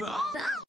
Bah! Bah!